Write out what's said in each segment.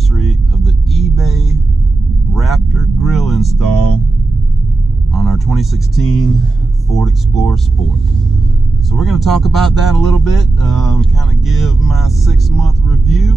anniversary of the eBay Raptor grill install on our 2016 Ford Explorer Sport. So we're going to talk about that a little bit, um, kind of give my six month review.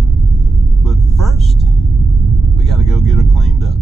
But first, we got to go get her cleaned up.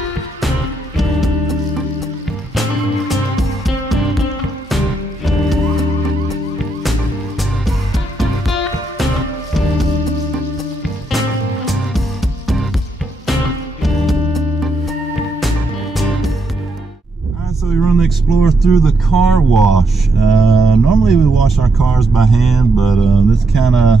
Through the car wash. Uh, normally we wash our cars by hand, but uh, this kind of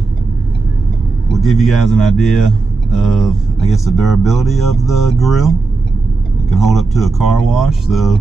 will give you guys an idea of, I guess, the durability of the grill. It can hold up to a car wash, so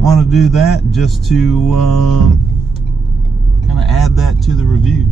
want to do that just to um, kind of add that to the review,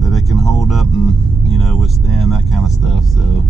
that it can hold up and, you know, withstand that kind of stuff. So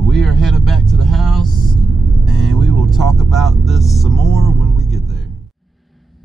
we are headed back to the house and we will talk about this some more when we get there.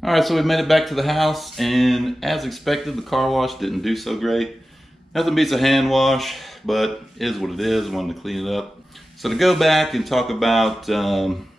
All right, so we made it back to the house, and as expected, the car wash didn't do so great. Nothing beats a hand wash, but is what it is. Wanted to clean it up. So to go back and talk about um,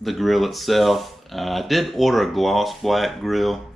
the grill itself, uh, I did order a gloss black grill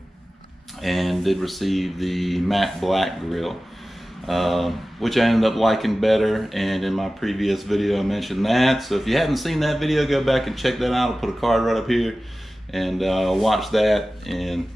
and did receive the matte black grill. Uh, which I ended up liking better. And in my previous video, I mentioned that. So if you haven't seen that video, go back and check that out. I'll put a card right up here and uh, watch that, and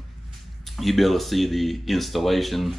you'll be able to see the installation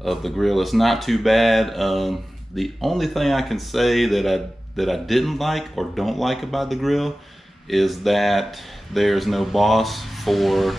of the grill. It's not too bad. Um, the only thing I can say that I that I didn't like or don't like about the grill is that there's no boss for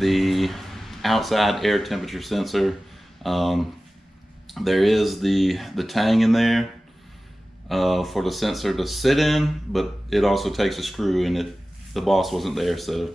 the outside air temperature sensor. Um, there is the the tang in there uh, for the sensor to sit in, but it also takes a screw and it the boss wasn't there. So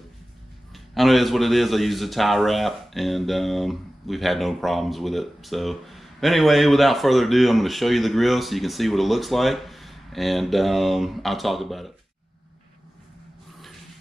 I know it is what it is. I use a tie wrap and um, we've had no problems with it. So anyway, without further ado, I'm going to show you the grill so you can see what it looks like and um, I'll talk about it.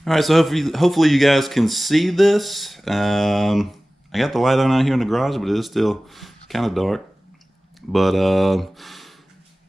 All right, so hopefully, hopefully you guys can see this. Um, I got the light on out here in the garage, but it is still kind of dark. But uh,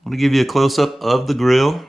I'm to give you a close-up of the grill.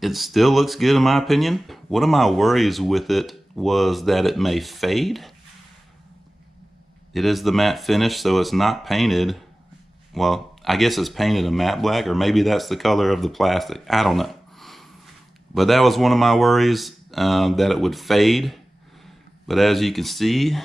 It still looks good in my opinion. One of my worries with it was that it may fade. It is the matte finish, so it's not painted. Well, I guess it's painted a matte black, or maybe that's the color of the plastic. I don't know. But that was one of my worries, um, that it would fade. But as you can see,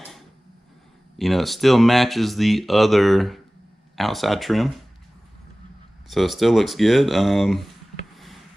you know, it still matches the other outside trim. So it still looks good. Um,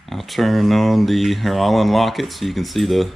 I'll turn on the, or I'll unlock it so you can see the,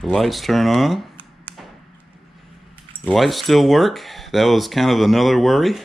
the lights turn on. The lights still work. That was kind of another worry.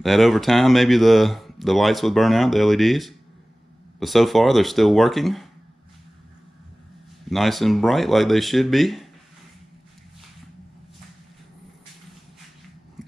That over time, maybe the, the lights would burn out, the LEDs. But so far, they're still working. Nice and bright like they should be.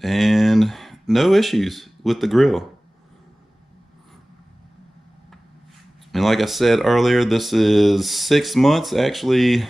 And no issues with the grill. And like I said earlier, this is six months. Actually,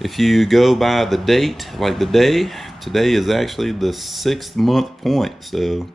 if you go by the date, like the day, today is actually the sixth month point. So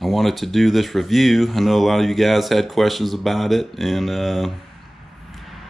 I wanted to do this review. I know a lot of you guys had questions about it and uh,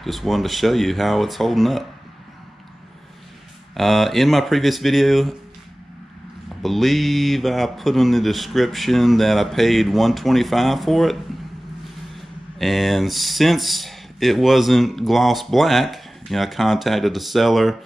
just wanted to show you how it's holding up. Uh, in my previous video, believe I put in the description that I paid 125 for it. And since it wasn't gloss black, you know, I contacted the seller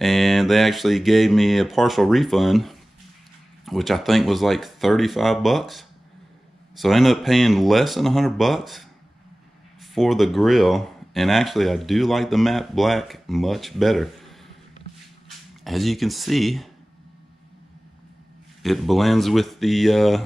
and they actually gave me a partial refund which I think was like 35 bucks. So I ended up paying less than 100 bucks for the grill. And actually, I do like the matte black much better. As you can see, it blends with the uh,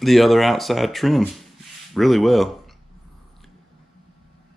the other outside trim really well.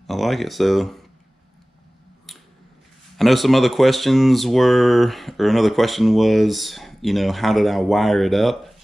I like it. So I know some other questions were, or another question was, you know, how did I wire it up?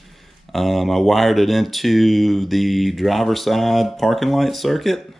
Um, I wired it into the driver side parking light circuit.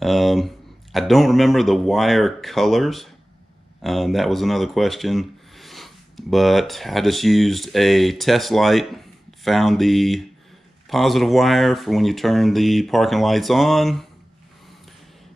Um, I don't remember the wire colors. Um, that was another question. But I just used a test light, found the positive wire for when you turn the parking lights on,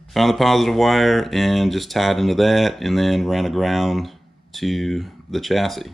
found the positive wire and just tied into that and then ran a ground to the chassis.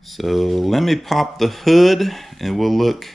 So let me pop the hood and we'll look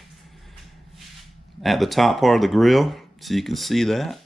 at the top part of the grill so you can see that.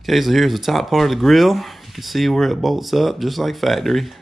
Okay, so here's the top part of the grill. Can see where it bolts up just like factory.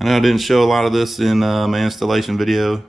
I know I didn't show a lot of this in uh, my installation video,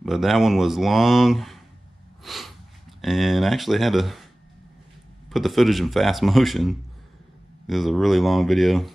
but that one was long and I actually had to put the footage in fast motion. It was a really long video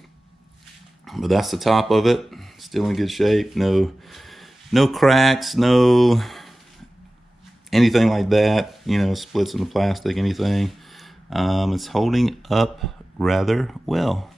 but that's the top of it still in good shape no no cracks no anything like that you know splits in the plastic anything um, it's holding up rather well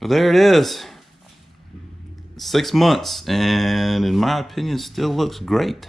well there it is six months and in my opinion still looks great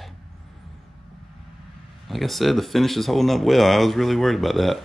like I said, the finish is holding up well. I was really worried about that.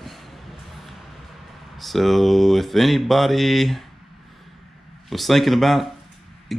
So if anybody was thinking about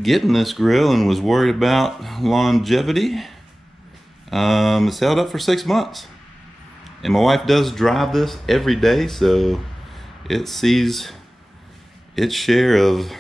getting this grill and was worried about longevity, um, it's held up for six months. And my wife does drive this every day, so it sees its share of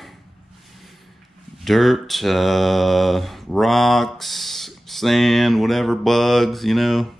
dirt, uh, rocks, sand, whatever, bugs, you know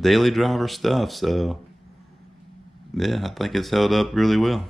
daily driver stuff. So yeah, I think it's held up really well.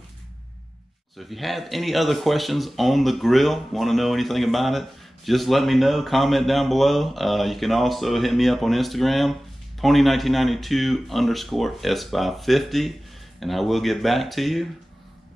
So if you have any other questions on the grill, want to know anything about it, just let me know, comment down below. Uh, you can also hit me up on Instagram, ponie1992 underscore S550, and I will get back to you.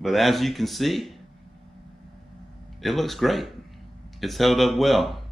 But as you can see, it looks great. It's held up well.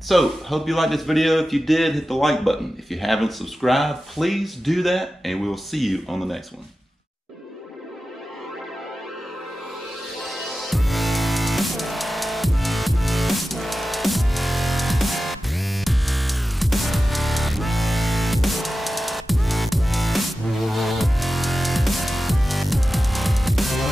So, hope you liked this video. If you did, hit the like button. If you haven't subscribed, please do that, and we will see you on the next one.